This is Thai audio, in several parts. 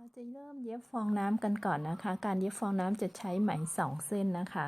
เราจะเริ่มเย็บฟองน้ำกันก่อนนะคะ การเย็บฟองน้ำจะใช้ไหมสองเส้นนะคะ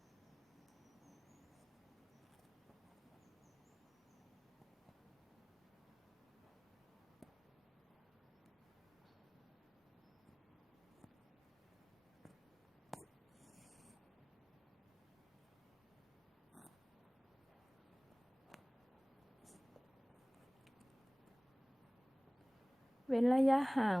เว้นระยะห่าง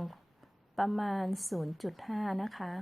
ประมาณ 0.5 นะคะ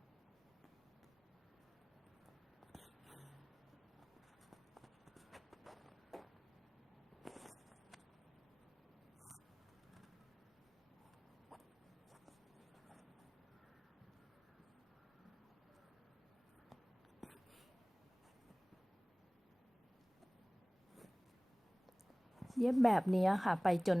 เย็บแบบนี้ค่ะ ไปจน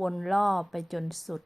วนรอบไปจนสุด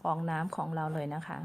ฟองน้ำของเราเลยนะคะ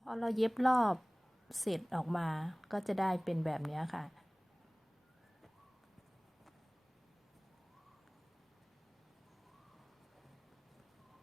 พอเราเย็บรอบเสร็จออกมาก็จะได้เป็นแบบนี้ค่ะ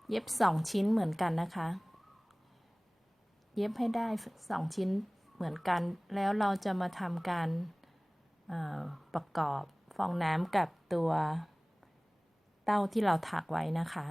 เย็บสองชิ้นเหมือนกันนะคะ เย็บให้ได้สองชิ้น เหมือนกัน แล้วเราจะมาทำการประกอบฟองน้ำกับตัวเต้าที่เราถักไว้นะคะ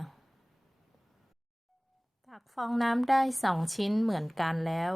ถักฟองน้ำได้สองชิ้นเหมือนกันแล้ว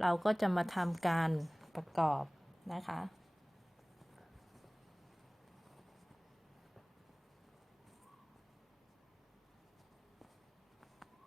เราก็จะมาทำการประกอบนะคะ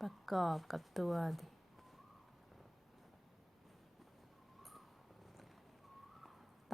ประกอบกับตัว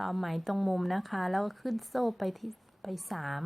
ต่อไหมตรงมุมนะคะ แล้วก็ขึ้นโซ่ไปที่ไปสาม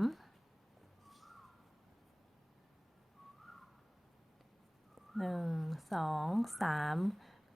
หนึ่งสองสาม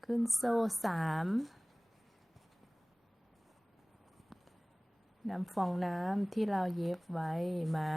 ขึ้นโซ่สามนำฟองน้ำที่เราเย็บไว้มา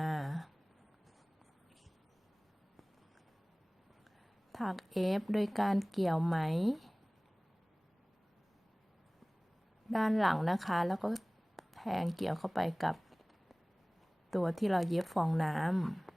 ถักเอฟโดยการเกี่ยวไหม ด้านหลังนะคะ แล้วก็แทงเกี่ยวเข้าไปกับตัวที่เราเย็บฟองน้ำ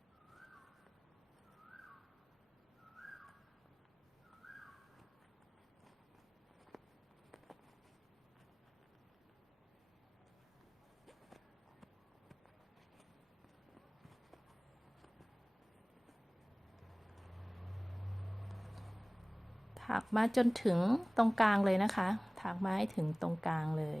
ถักมาจนถึงตรงกลางเลยนะคะ ถักมาให้ถึงตรงกลางเลย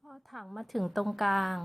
พอถักมาถึงตรงกลาง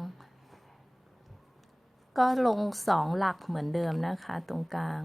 ก็ลงสองหลักเหมือนเดิมนะคะ ตรงกลาง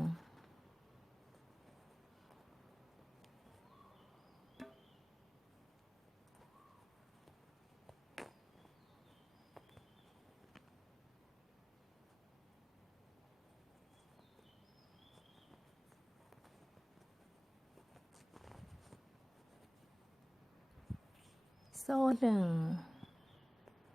โซ่หนึ่ง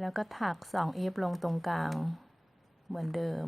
แล้วก็ถักสองเอฟลงตรงกลาง เหมือนเดิม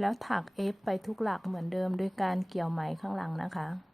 แล้วถักเอฟไปทุกหลักเหมือนเดิมด้วยการเกี่ยวไหมข้างหลังนะคะ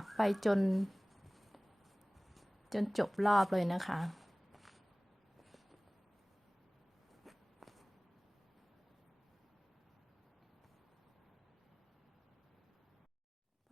ถักไปจน จนจบรอบเลยนะคะ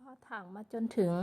พอถักมาจนถึง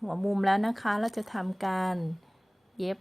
หัวมุมแล้วนะคะ เราจะทำการเย็บ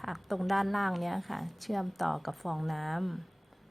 ถักตรงด้านล่างเนี้ยค่ะ เชื่อมต่อกับฟองน้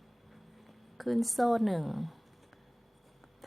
ำขึ้นโซ่หนึ่ง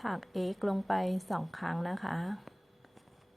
ถัก x ลงไปสองครั้งนะคะ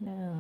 หนึ่ง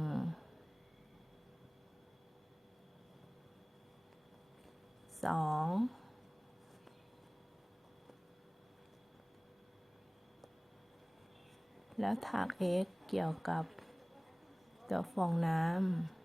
สองแล้วถัก x เกี่ยวกับตัวฟองน้ำ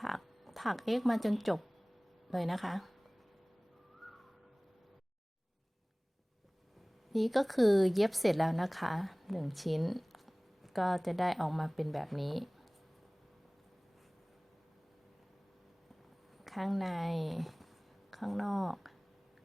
ถักถัก x มาจนจบเลยนะคะ นี้ก็คือเย็บเสร็จแล้วนะคะหนึ่งชิ้น ก็จะได้ออกมาเป็นแบบนี้ ข้างใน ข้างนอก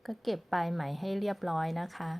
ก็เก็บปลายไหมให้เรียบร้อยนะคะ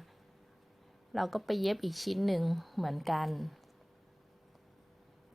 เราก็ไปเย็บอีกชิ้นหนึ่งเหมือนกัน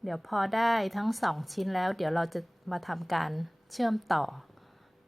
เดี๋ยวพอได้ทั้งสองชิ้นแล้ว เดี๋ยวเราจะ มาทำการเชื่อมต่อ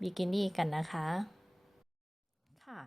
บิกินี่กันนะคะค่ะ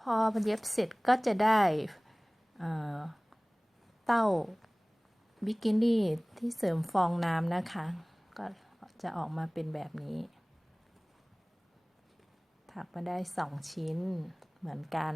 พอเย็บเสร็จก็จะได้เต้าบิกินี่ที่เสริมฟองน้ำนะคะ ก็จะออกมาเป็นแบบนี้ ถักมาได้สองชิ้นเหมือนกัน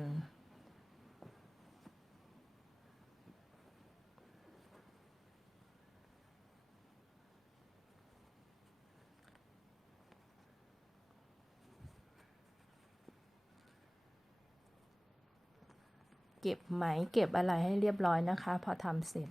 เก็บไหมเก็บอะไรให้เรียบร้อยนะคะ พอทำเสร็จ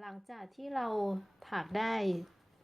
หลังจากที่เราถักได้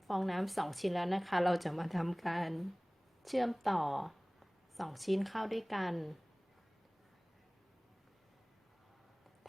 ฟองน้ำสองชิ้นแล้วนะคะ เราจะมาทำการเชื่อมต่อสองชิ้นเข้าด้วยกัน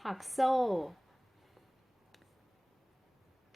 ถักโซ่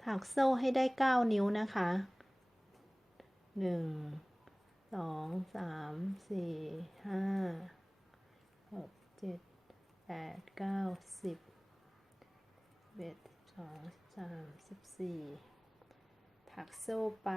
ถักโซ่ให้ได้เก้านิ้วนะคะหนึ่งสองสามสี่ห้าหกเจ็ดแปดเก้าสิบเอ็ดสองสามสิบสี่ถักโซ่ไป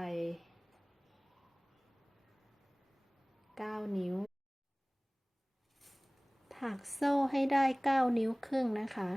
เก้านิ้ว ถักโซ่ให้ได้เก้านิ้วครึ่งนะคะ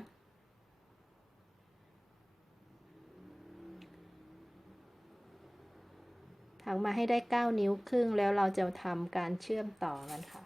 ถักมาให้ได้เก้านิ้วครึ่งแล้วเราจะทำการเชื่อมต่อกันค่ะ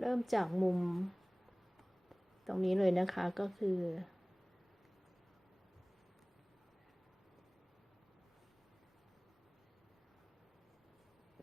เริ่มจากมุม รงนี้เลยนะคะก็คือ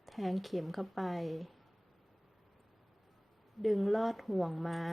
แทงเข็มเข้าไป ดึงลอดห่วงมา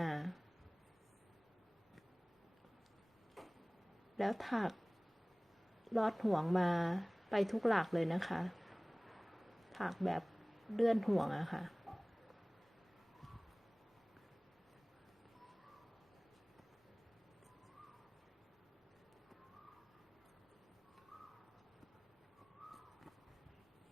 แล้วถักลอดห่วงมาไปทุกหลักเลยนะคะ ถักแบบเลื่อนห่วงอะค่ะ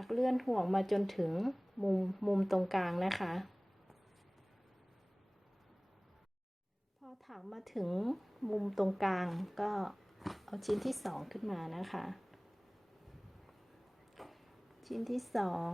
ักเลื่อนห่วงมาจนถึงมุมมุมตรงกลางนะคะ พอถักมาถึงมุมตรงกลางก็เอาชิ้นที่สองขึ้นมานะคะ ชิ้นที่สอง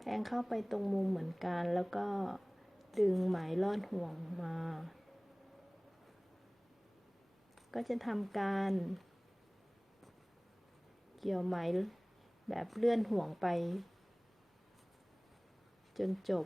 แทงเข้าไปตรงมุมเหมือนกันแล้วก็ ดึงไหมลอดห่วงมา ก็จะทำการ เกี่ยวไหมแบบเลื่อนห่วงไป จนจบ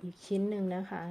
อีกชิ้นหนึ่งนะคะ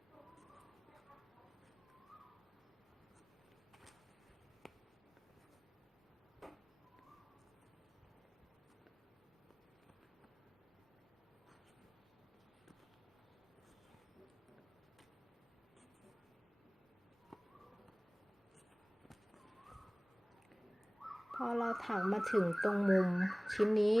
พอเราถักมาถึงตรงมุมชิ้นนี้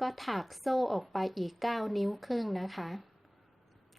ก็ถักโซ่ออกไปอีก 9 นิ้วครึ่งนะคะ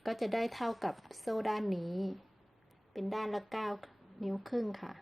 ก็จะได้เท่ากับโซ่ด้านนี้ เป็นด้านละ 9 นิ้วครึ่งค่ะ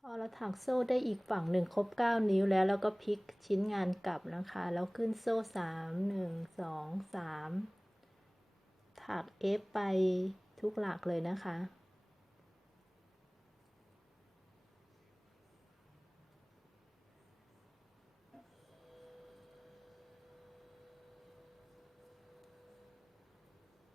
พอเราถักโซ่ได้อีกฝั่งหนึ่งครบ 9 นิ้วแล้วเราก็พลิกชิ้นงานกลับนะคะ แล้วขึ้นโซ่ 3 1 2 3 ถัก F ไปทุกหลักเลยนะคะ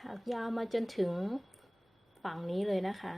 ถักยาวมาจนถึงฝั่งนี้เลยนะคะ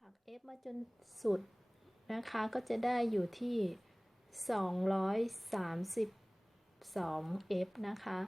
ถัก F มาจนสุดนะคะ ก็จะได้อยู่ที่ 232 F นะคะ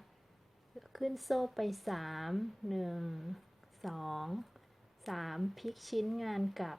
ขึ้นโซ่ไป 3 1 2 3พลิกชิ้นงานกลับ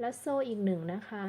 แล้วโซ่อีกหนึ่งนะคะ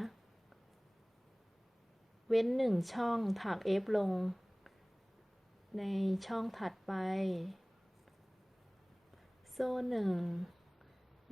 เว้นหนึ่งช่องถัก F ลง ในช่องถัดไป โซ่หนึ่ง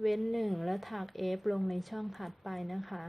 เว้นหนึ่งแล้วถัก F ลงในช่องถัดไปนะคะ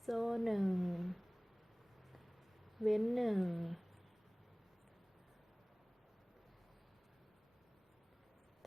โซ่หนึ่งเว้นหนึ่ง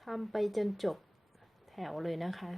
ทำไปจนจบ วเลยนะคะ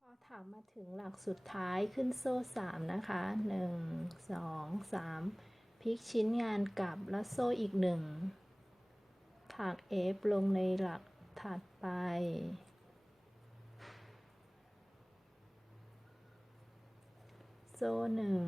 พอถักมาถึงหลักสุดท้ายขึ้นโซ่สามนะคะหนึ่งสองสามพลิกชิ้นงานกลับแล้วโซ่อีกหนึ่งถัก F ลงในหลักถัดไป ซ่หนึ่ง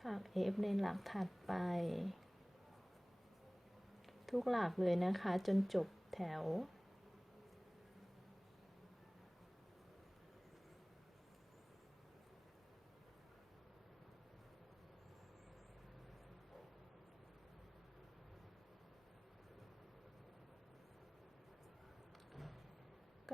ถัก F ในหลักถัดไป ทุกหลักเลยนะคะจนจบแถว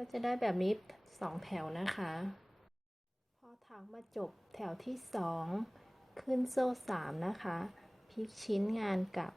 ก็จะได้แบบนี้สองแถวนะคะ พอถักมาจบแถวที่สองขึ้นโซ่สามนะคะพลิกชิ้นงานกลับ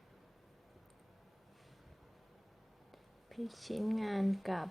พลิกชิ้นงานกลับ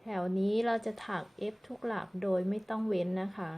แถวนี้เราจะถัก F ทุกหลักโดยไม่ต้องเว้นนะคะ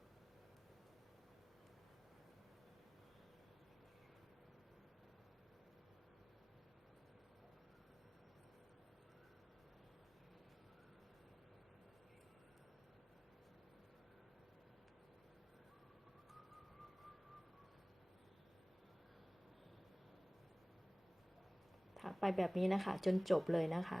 พ ไปแบบนี้นะคะ จนจบเลยนะคะ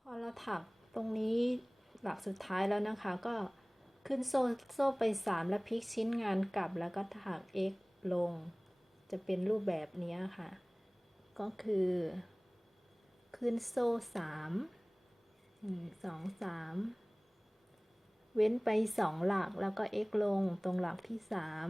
พอเราถักตรงนี้หลักสุดท้ายแล้วนะคะ ก็ขึ้นโซ่โซ่ไป 3 แล้วพลิกชิ้นงานกลับแล้วก็ถัก x ลง จะเป็นรูปแบบนี้ค่ะ ก็คือ ขึ้นโซ่สามหนึ่งสองสามเว้นไปสองหลักแล้วก็ x ลงตรงหลักที่สาม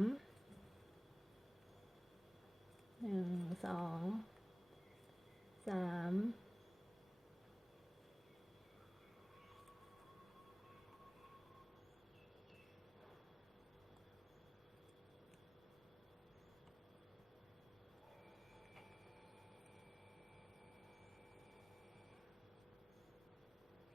หนึ่งสอง สาม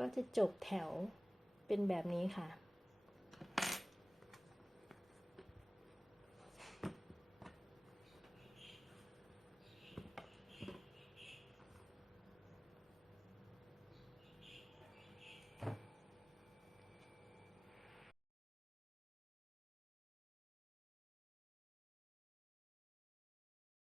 ก็จะจบแถวเป็นแบบนี้ค่ะ